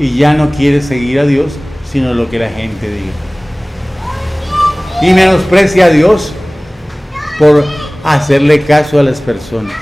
y ya no quiere seguir a Dios, sino lo que la gente diga. Y menosprecia a Dios por hacerle caso a las personas.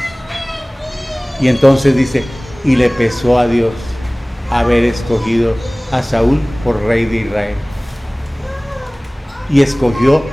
Y entonces dice, y le pesó a Dios haber escogido a Saúl por rey de Israel. Y escogió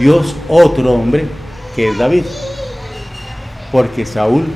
Dios otro hombre, que es David, porque Saúl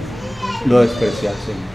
lo despreció al Señor.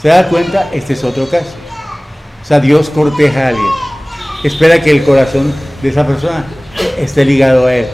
¿Se da cuenta? Este es otro caso. O sea, Dios corteja a alguien. Espera que el corazón de esa persona esté ligado a Él.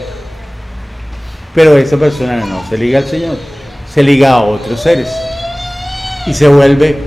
Pero esa persona no se liga al Señor, se liga a otros seres. Y se vuelve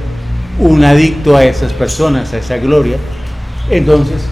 un adicto a esas personas, a esa gloria. Entonces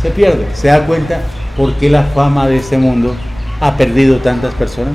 se pierde. ¿Se da cuenta por qué la fama de este mundo ha perdido tantas personas?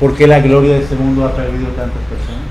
¿Por qué la gloria de este mundo ha perdido tantas personas?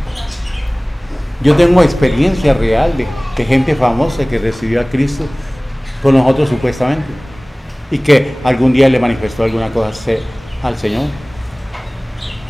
Yo tengo experiencia real de, gente famosa que recibió a Cristo con nosotros supuestamente y que algún día le manifestó alguna cosa al Señor.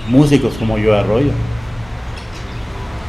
Músicos como yo Arroyo,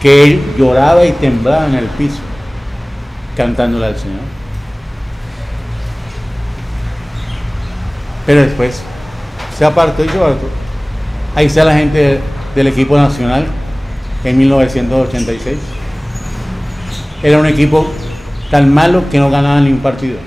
que él lloraba y temblaba en el piso cantándole al Señor. Pero después se apartó y yo Ahí está la gente del equipo nacional en 1986. Era un equipo tan malo que no ganaba ni un partido.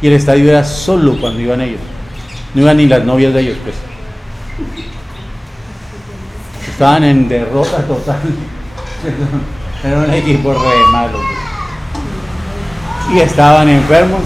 Y el estadio era solo cuando iban ellos. No iban ni las novias de ellos, pues. Estaban en derrota total. Era un equipo re malo. Pues. Y estaban enfermos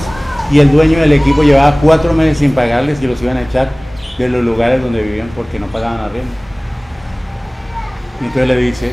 y el dueño del equipo llevaba cuatro meses sin pagarles y los iban a echar de los lugares donde vivían porque no pagaban arriendo. Y entonces le dice,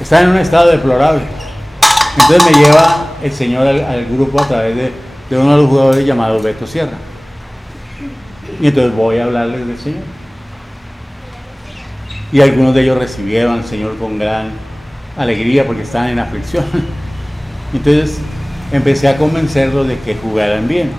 está en un estado deplorable. Entonces me lleva el Señor al, grupo a través de, uno de los jugadores llamado Beto Sierra. Y entonces voy a hablarles del Señor. Y algunos de ellos recibieron al Señor con gran alegría porque estaban en aflicción. Entonces empecé a convencerlos de que jugaran bien.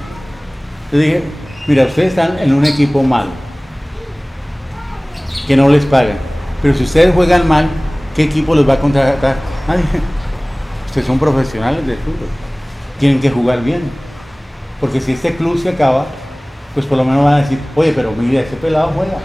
Le dije, mira, ustedes están en un equipo malo, que no les pagan pero si ustedes juegan mal, ¿qué equipo los va a contratar? Nadie. Ustedes son profesionales del fútbol. Tienen que jugar bien. Porque si este club se acaba, pues por lo menos van a decir, oye, pero mira, ese pelado juega,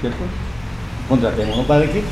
¿cierto? Contratémoslo para el equipo.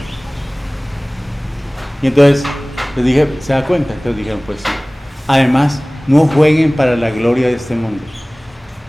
Y entonces les dije, ¿se da cuenta? Entonces dijeron, pues sí. Además, no jueguen para la gloria de este mundo.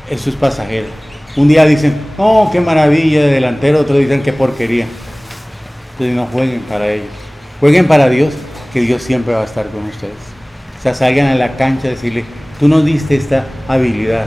Eso es pasajero. Un día dicen, oh, qué maravilla de delantero, otro dicen, qué porquería no jueguen para ellos. Jueguen para Dios, que Dios siempre va a estar con ustedes. O sea, salgan a la cancha a decirle, tú nos diste esta habilidad,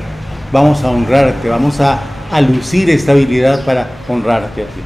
vamos a honrarte, vamos a, lucir esta habilidad para honrarte a ti.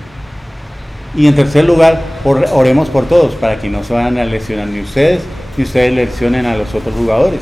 Y en tercer lugar, oremos por todos, para que no se vayan a lesionar ni ustedes, ni ustedes lesionen a los otros jugadores.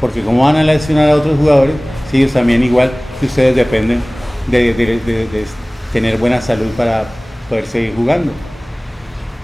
Porque como van a lesionar a otros jugadores, si ellos también igual que ustedes dependen de tener buena salud para poder seguir jugando.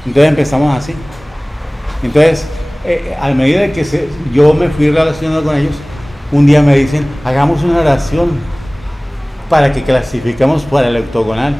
Entonces empezamos así. Entonces, eh, a medida que yo me fui relacionando con ellos, un día me dicen, hagamos una oración para que clasificamos para el octogonal.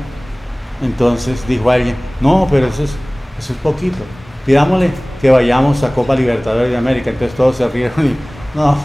Entonces dijo alguien, no, pero eso es, eso es poquito. Pidámosle que vayamos a Copa Libertadores de América. Entonces todos se rieron y, no,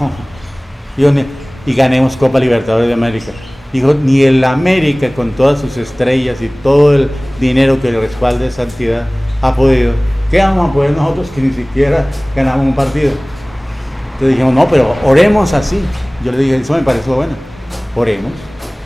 y ganemos Copa Libertadores de América. Dijo, ni el América con todas sus estrellas y todo el dinero que le respalda esa entidad ha podido. ¿Qué vamos a poder nosotros que ni siquiera ganamos un partido? Entonces dijimos, no, pero oremos así. Yo le dije, eso me pareció bueno. Oremos,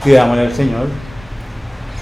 pidámosle al Señor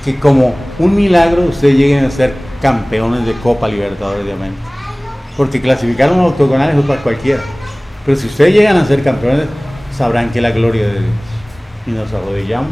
que como un milagro ustedes lleguen a ser campeones de Copa Libertadores de América. Porque clasificar un octogonal es para cualquiera. Pero si ustedes llegan a ser campeones, sabrán que la gloria de Dios. Y nos arrodillamos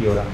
y oramos.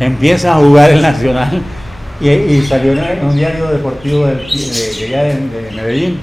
Empieza a jugar el Nacional y, salió en un diario deportivo de, de, Medellín,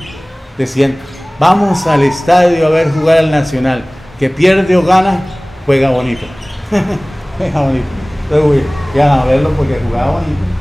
decían, vamos al estadio a ver jugar al Nacional, que pierde o gana, juega bonito. juega bonito. Entonces, iban a verlo porque jugaba bonito.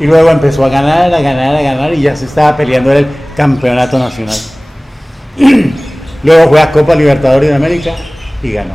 Y luego empezó a ganar, a ganar, a ganar y ya se estaba peleando el campeonato nacional. luego juega Copa Libertadores de América y ganó.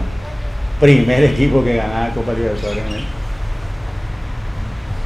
Primer equipo que ganaba Copa Libertadores de América.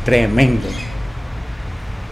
Tremendo.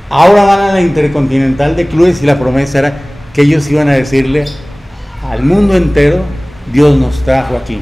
Ahora van a la Intercontinental de Clubes y la promesa era que ellos iban a decirle al mundo entero, Dios nos trajo aquí,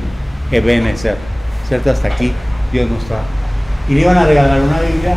Ebenezer, ¿cierto? Hasta aquí Dios nos trajo. Y le iban a regalar una Biblia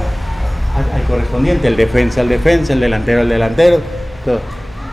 al, correspondiente, el defensa al defensa, el delantero al delantero, todo.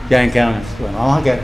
Ya ven quedaron Bueno, vamos a quedar.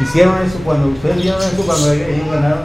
Hicieron eso cuando ustedes vieron eso cuando ellos ganaron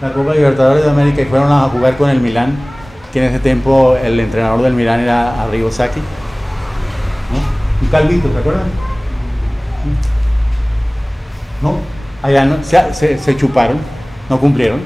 la Copa Libertadores de América y fueron a jugar con el Milán, que en ese tiempo el entrenador del Milán era Arrigo Sacchi un calvito, ¿te acuerdan? No, allá no, se, chuparon, no cumplieron.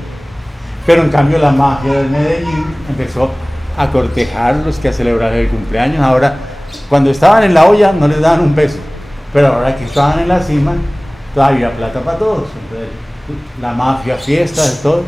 Pero en cambio la magia del Medellín empezó a cortejar los que a celebrar el cumpleaños. Ahora, cuando estaban en la olla no les daban un peso, pero ahora que estaban en la cima, todavía plata para todos. la mafia, fiestas, todo.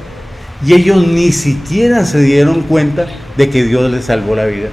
Y ellos ni siquiera se dieron cuenta de que Dios les salvó la vida.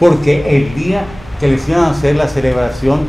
Porque el día que les iban a hacer la celebración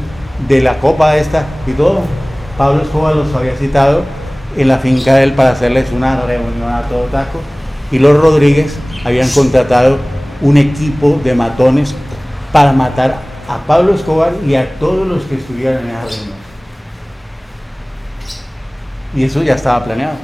de la copa esta y todo. Pablo Escobar los había citado en la finca de él para hacerles una reunión a todo taco y los Rodríguez habían contratado un equipo de matones para matar a Pablo Escobar y a todos los que estuvieran en esa reunión. Y eso ya estaba planeado.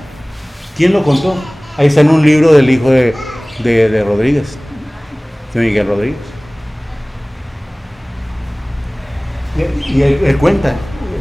¿Quién lo contó? Ahí está en un libro del hijo de, de, Rodríguez, de Miguel Rodríguez. Y él, cuenta,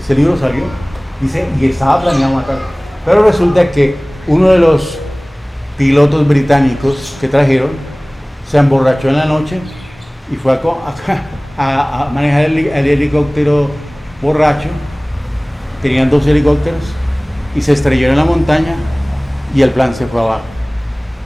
ese libro salió, dice, y estaba planeado matar. Pero resulta que uno de los pilotos británicos que trajeron se emborrachó en la noche y fue a, manejar el, helicóptero borracho. Tenían dos helicópteros y se estrelló en la montaña y el plan se fue abajo.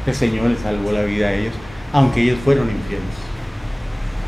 El Señor les salvó la vida a ellos, aunque ellos fueron infieles.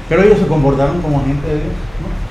Pero ellos se comportaron como gente de Dios, ¿no?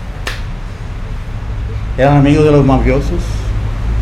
eran amigos de los mafiosos.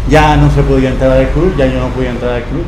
Ya no se podía entrar al club, ya yo no podía entrar al club.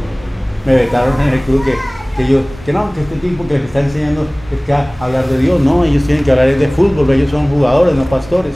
Me vetaron en el club que, que yo, que no, que este tipo que les está enseñando es que hablar de Dios, no, ellos tienen que hablar de fútbol, ellos son jugadores, no pastores,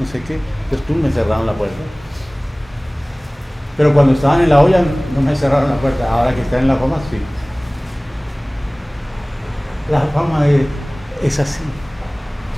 no sé qué. Entonces tú me cerraron la puerta. Pero cuando estaban en la olla no me cerraron la puerta, ahora que están en la fama sí. La fama es, así.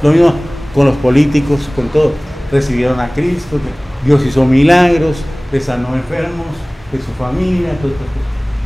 Lo mismo con los políticos, con todo recibieron a Cristo, Dios hizo milagros, les sanó enfermos, de su familia,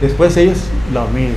después ellos lo mismo,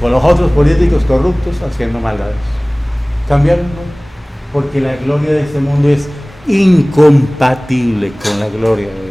con los otros políticos corruptos haciendo maldades. Cambiaron, porque la gloria de este mundo es incompatible con la gloria de Dios.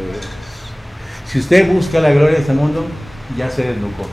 Si usted busca la gloria de este mundo, ya se desnucó.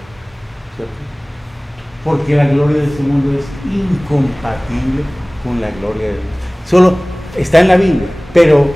Porque la gloria de este mundo es incompatible con la gloria de Dios. Solo está en la Biblia, pero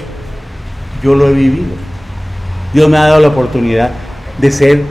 yo lo he vivido. Dios me ha dado la oportunidad de ser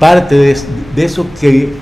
parte de, eso que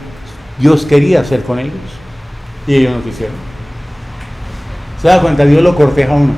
Dios quería hacer con ellos. Y ellos no quisieron. ¿Se da cuenta? Dios lo corteja a uno.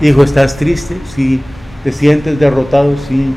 Dijo, ¿estás triste? Sí. ¿Te sientes derrotado? Sí.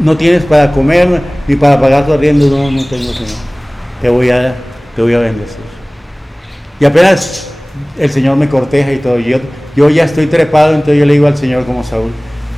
¿No tienes para comer ni para pagar tu arriendo? No, no tengo, Señor. Te voy a, te voy a bendecir. Y apenas el Señor me corteja y todo. Yo, yo ya estoy trepado, entonces yo le digo al Señor como Saúl,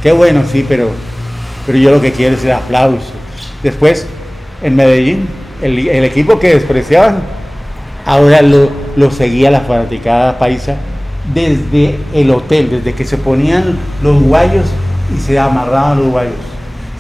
qué bueno, sí, pero, pero yo lo que quiero es el aplauso. Después, en Medellín, el, equipo que despreciaban, ahora lo, lo seguía la fanaticada paisa desde el hotel, desde que se ponían los guayos y se amarraban los guayos.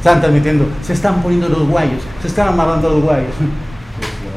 Están transmitiendo, se están poniendo los guayos, se están amarrando los guayos.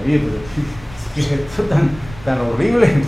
Oye, pero, ¿qué es tan, tan horrible?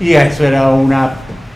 Y eso era una,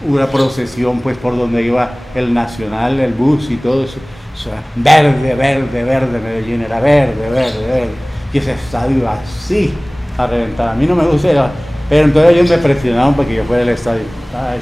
una procesión pues por donde iba el Nacional, el bus y todo eso. O sea, verde, verde, verde, Medellín era verde, verde, verde. Y ese estadio así, a reventar. A mí no me gusta, pero entonces ellos me presionaron para que yo fuera al estadio. Ay,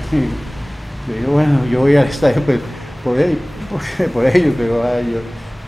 yo, bueno, yo voy al estadio pues, por, ellos, por, ellos, pero yo,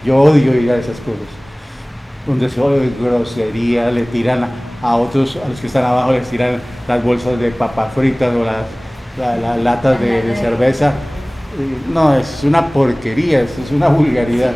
yo odio ir a esas cosas donde se oye grosería, le tiran a, otros, a los que están abajo, les tiran las bolsas de papas fritas o las, latas de, cerveza. No, es una porquería, es, una vulgaridad.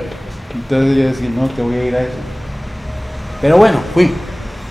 Entonces yo decía, no, te voy a ir a eso. Pero bueno, fui.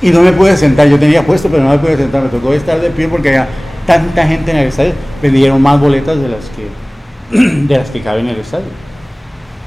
Y no me pude sentar, yo tenía puesto, pero no me pude sentar, me tocó estar de pie porque había tanta gente en el estadio, vendieron más boletas de las que, de las que caben en el estadio.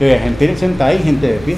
Había gente sentada y gente de pie.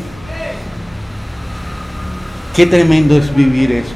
Qué tremendo es vivir eso.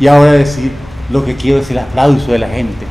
Y ahora decir, lo que quiero es el aplauso de la gente.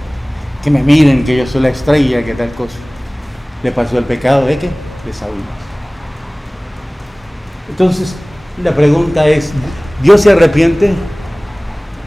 que me miren, que yo soy la estrella, que tal cosa. Le pasó el pecado de qué? De Saúl. Entonces, la pregunta es, ¿Dios se arrepiente?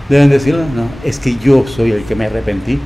Deben decirlo, no, es que yo soy el que me arrepentí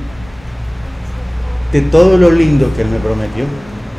de todo lo lindo que Él me prometió.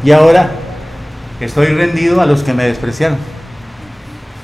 Y ahora estoy rendido a los que me despreciaron.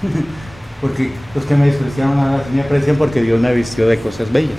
porque los que me despreciaron ahora me aprecian porque Dios me vistió de cosas bellas.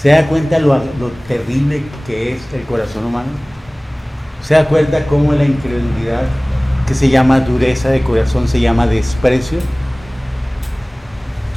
¿Se da cuenta lo, lo, terrible que es el corazón humano? ¿Se da cuenta cómo la incredulidad, que se llama dureza de corazón, se llama desprecio?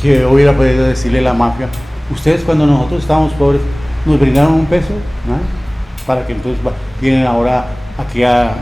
Que hubiera podido decirle la mafia, ustedes cuando nosotros estábamos pobres, nos brindaron un peso, ¿no? Para que entonces vienen ahora aquí a,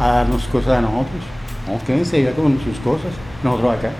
darnos cosas a nosotros. No, quédense ya con sus cosas, nosotros acá.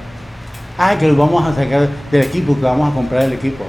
Ah, que los vamos a sacar del equipo, que vamos a comprar el equipo.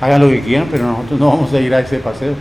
Hagan lo que quieran, pero nosotros no vamos a ir a ese paseo.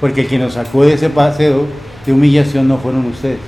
Porque quien nos sacó de ese paseo de humillación no fueron ustedes,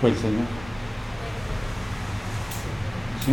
fue el Señor. ¿Sí?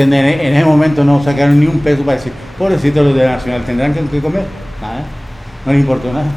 en, ese momento no sacaron ni un peso para decir, pobrecitos los de la Nacional, tendrán que, comer. Nada, no les importó nada.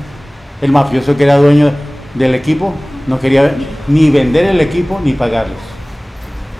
El mafioso que era dueño del equipo no quería ni vender el equipo ni pagarles.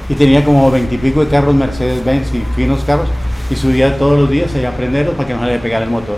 Y tenía como veintipico de carros Mercedes-Benz y finos carros y subía todos los días a prenderlos para que no se le pegara el motor.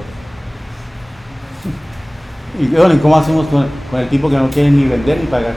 Y bueno, ¿cómo hacemos con, el tipo que no quiere ni vender ni pagar?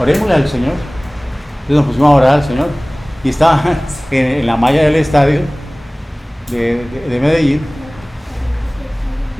Orémosle al Señor. Entonces nos pusimos a orar al Señor y estaba en, la malla del estadio de, Medellín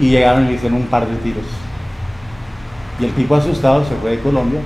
y llegaron y le hicieron un par de tiros. Y el tipo asustado se fue de Colombia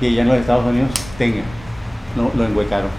y allá en los Estados Unidos, tenga, lo, enhuecaron.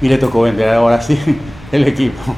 Y le tocó vender ahora sí el equipo.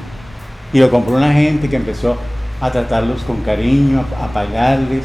Y lo compró una gente que empezó a tratarlos con cariño, a, pagarles.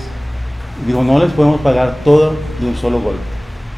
Digo, no les podemos pagar todo de un solo golpe.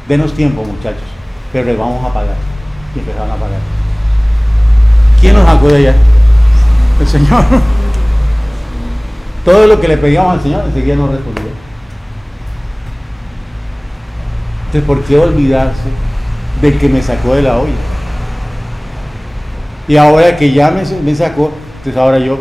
Denos tiempo, muchachos pero le vamos a pagar. Y empezaron a pagar. ¿Quién nos sacó de allá? El Señor. Todo lo que le pedíamos al Señor enseguida nos respondía. Entonces, ¿por qué olvidarse de que me sacó de la olla? Y ahora que ya me, me sacó, entonces ahora yo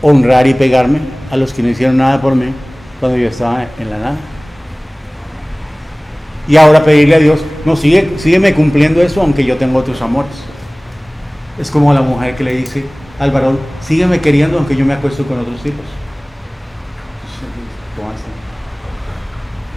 honrar y pegarme a los que no hicieron nada por mí cuando yo estaba en la nada. Y ahora pedirle a Dios, no, sigue, sígueme cumpliendo eso aunque yo tengo otros amores. Es como la mujer que le dice al varón, sígueme queriendo aunque yo me acuesto con otros tipos. ¿Cómo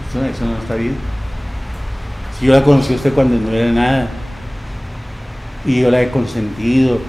Eso, eso, no está bien. Si yo la conocí a usted cuando no era nada, y yo la he consentido,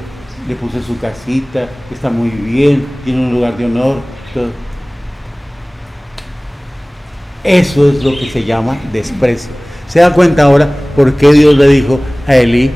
le puse su casita, está muy bien, tiene un lugar de honor, todo eso es lo que se llama desprecio. ¿Se da cuenta ahora por qué Dios le dijo a Elí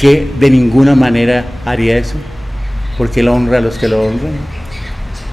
que de ninguna manera haría eso? Porque él honra a los que lo honran.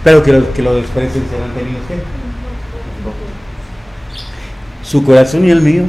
Pero que los que lo desprecien serán tenidos que. Su corazón y el mío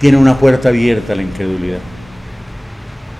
tiene una puerta abierta a la incredulidad.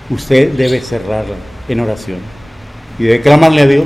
Usted debe cerrarla en oración y debe clamarle a Dios.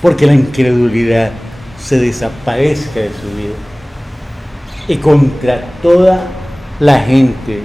Porque la incredulidad se desaparezca de su vida. Y contra toda la gente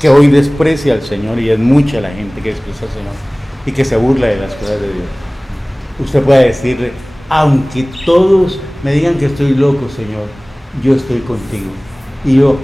que hoy desprecia al Señor, y es mucha la gente que desprecia al Señor y que se burla de las cosas de Dios, usted puede decirle, aunque todos me digan que estoy loco, Señor, yo estoy contigo. Y yo,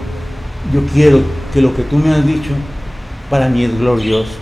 yo quiero que lo que tú me has dicho para mí es glorioso.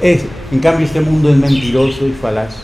Es, en cambio, este mundo es mentiroso y falaz.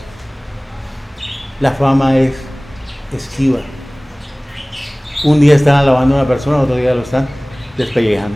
La fama es esquiva. Un día están alabando a una persona, otro día lo están despellejando.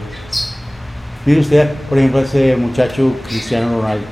Mire usted, por ejemplo, ese muchacho Cristiano Ronaldo.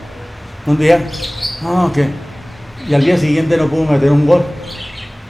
Un día, no, ¿qué? Y al día siguiente no pudo meter un gol.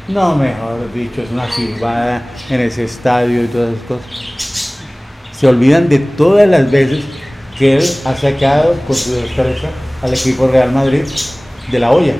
No, mejor dicho, es una silbada en ese estadio y todas esas cosas. Se olvidan de todas las veces que él ha sacado con su destreza al equipo Real Madrid de la olla.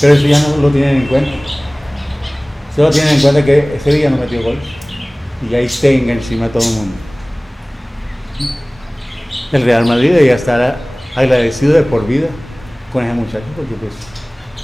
Pero eso ya no lo tienen en cuenta. Solo tienen en cuenta que ese día no metió gol y ahí tenga encima a todo el mundo. El Real Madrid debería estar agradecido de por vida con ese muchacho porque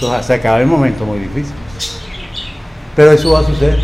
pues acaba el momento muy difícil. Pero eso va a suceder.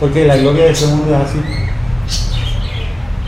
Porque la gloria de ese mundo es así.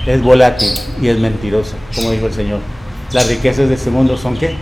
Es volátil y es mentirosa, como dijo el Señor. Las riquezas de este mundo son qué?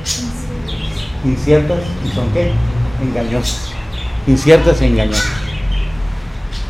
Inciertas y son qué? Engañosas. Inciertas e engañosas.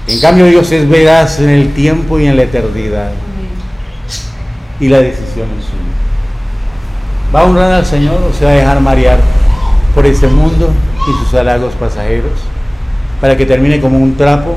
En cambio Dios es veraz en el tiempo y en la eternidad. Y la decisión es suya. ¿Va a honrar al Señor o se va a dejar marear por este mundo y sus halagos pasajeros? Para que termine como un trapo,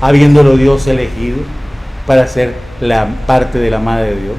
habiéndolo Dios elegido para ser la parte de la Madre de Dios,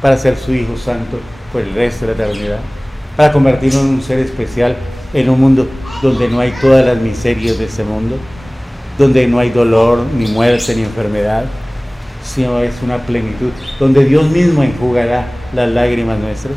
para ser su Hijo Santo por el resto de la eternidad, para convertirnos en un ser especial en un mundo donde no hay todas las miserias de este mundo, donde no hay dolor, ni muerte, ni enfermedad, sino es una plenitud, donde Dios mismo enjugará las lágrimas nuestras.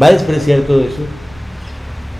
¿Va a despreciar todo eso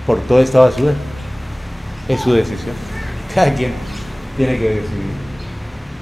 por toda esta basura? Es su decisión. Cada quien tiene que decidir.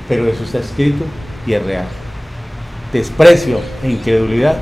Pero eso está escrito y es real. Desprecio e incredulidad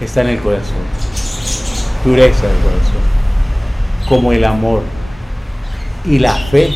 está en el corazón. Dureza del corazón. Como el amor y la fe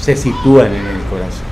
se sitúan en el corazón.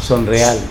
Son reales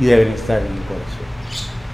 y deben estar en el corazón.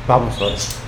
Vamos ahora.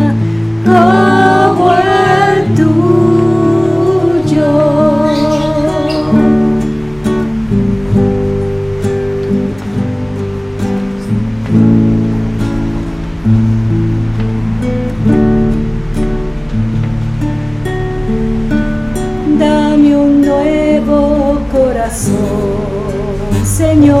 corazón, Señor,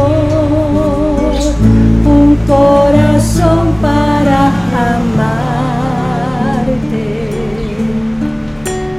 un corazón para amarte,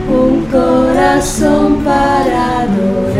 un corazón para adorarte.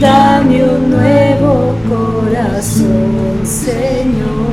Dame un nuevo corazón, Señor.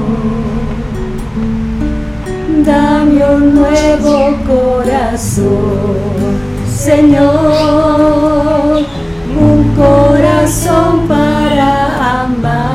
Dame un nuevo corazón para amarte,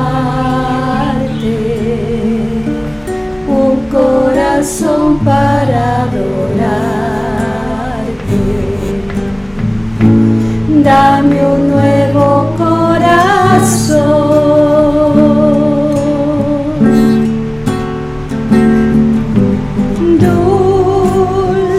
un corazón para adorarte. Dame un nuevo corazón.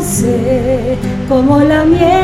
Dulce como la miel,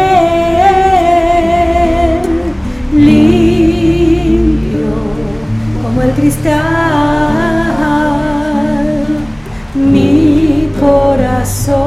mi corazón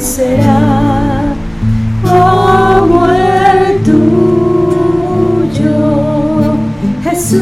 será como el tuyo, Jesús,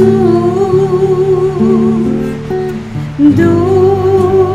dulce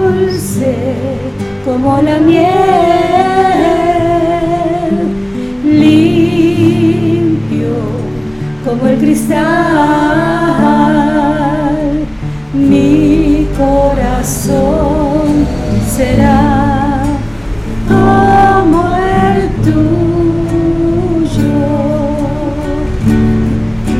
como la miel, limpio como el cristal, corazón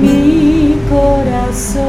mi corazón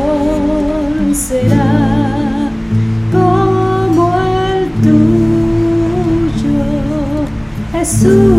será como el tuyo, Jesús.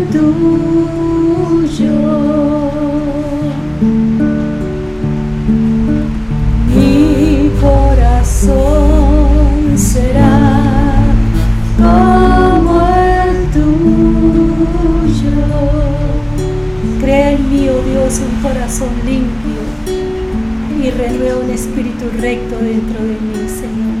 Espíritu recto dentro de mí, Señor.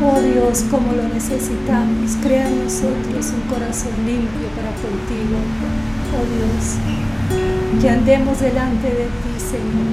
Oh Dios, como lo necesitamos, crea en nosotros un corazón limpio para contigo, oh Dios. Que andemos delante de ti, Señor,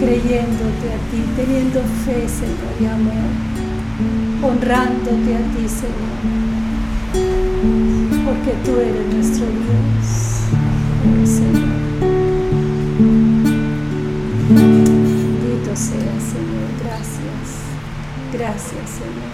creyéndote a ti, teniendo fe, Señor, y amor, honrándote a ti, Señor, porque tú eres nuestro Dios, Señor. Bendito sea, Señor, gracias, gracias, Señor.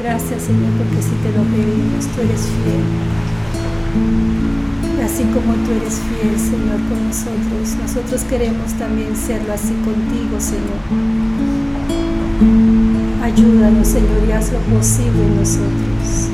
Gracias, Señor, porque si te lo pedimos, tú eres fiel. Así como tú eres fiel, Señor, con nosotros, nosotros queremos también serlo así contigo, Señor. Ayúdanos, Señor, y haz lo posible en nosotros.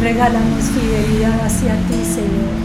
Regálanos fidelidad hacia ti, Señor,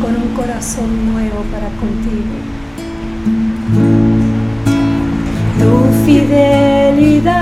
con un corazón nuevo para contigo. Tu fidelidad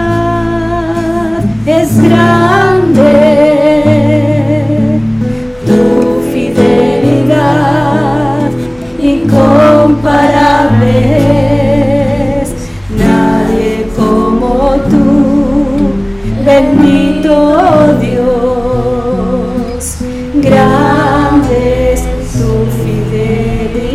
es grande.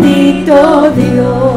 bendito Dios.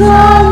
哥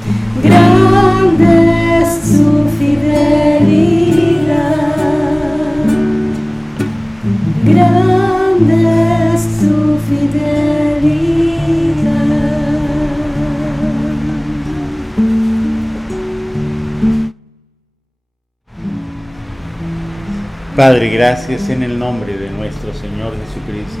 Padre, gracias en el nombre de nuestro Señor Jesucristo.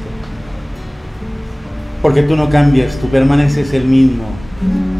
Porque tú no cambias, tú permaneces el mismo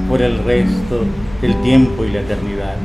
por el resto del tiempo y la eternidad.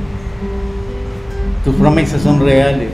Tus promesas son reales,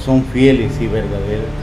son fieles y verdaderas.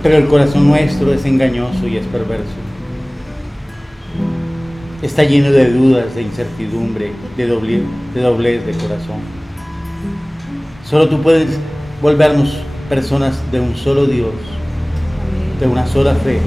Pero el corazón nuestro es engañoso y es perverso. Está lleno de dudas, de incertidumbre, de, doblez de corazón. Solo tú puedes volvernos personas de un solo Dios, de una sola fe,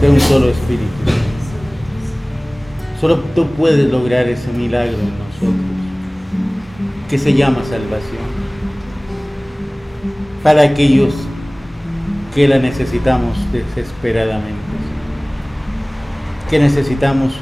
de un solo espíritu. Solo tú puedes lograr ese milagro en nosotros, que se llama salvación, para aquellos que la necesitamos desesperadamente, que necesitamos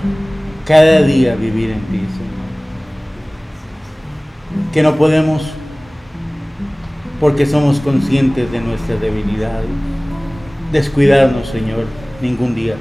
cada día vivir en ti, Señor. Que no podemos, porque somos conscientes de nuestras debilidades, descuidarnos, Señor, ningún día.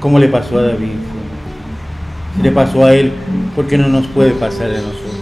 Como le pasó a David. Si le pasó a él, ¿por qué no nos puede pasar a nosotros?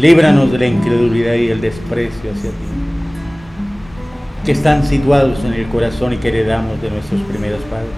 Líbranos de la incredulidad y el desprecio hacia ti, que están situados en el corazón y que heredamos de nuestros primeros padres.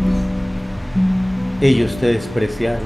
Ellos te despreciaron,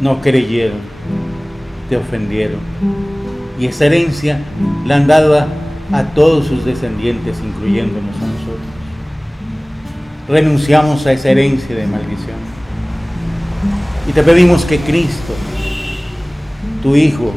no creyeron, te ofendieron. Y esa herencia la han dado a, a todos sus descendientes, incluyéndonos a nosotros. Renunciamos a esa herencia de maldición. Y te pedimos que Cristo, tu Hijo,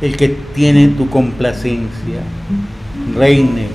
el que tiene tu complacencia, reine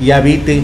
y habite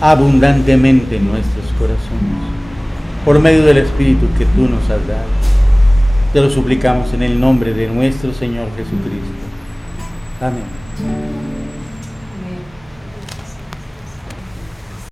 abundantemente en nuestros corazones, por medio del Espíritu que tú nos has dado. Te lo suplicamos en el nombre de nuestro Señor Jesucristo. Amén.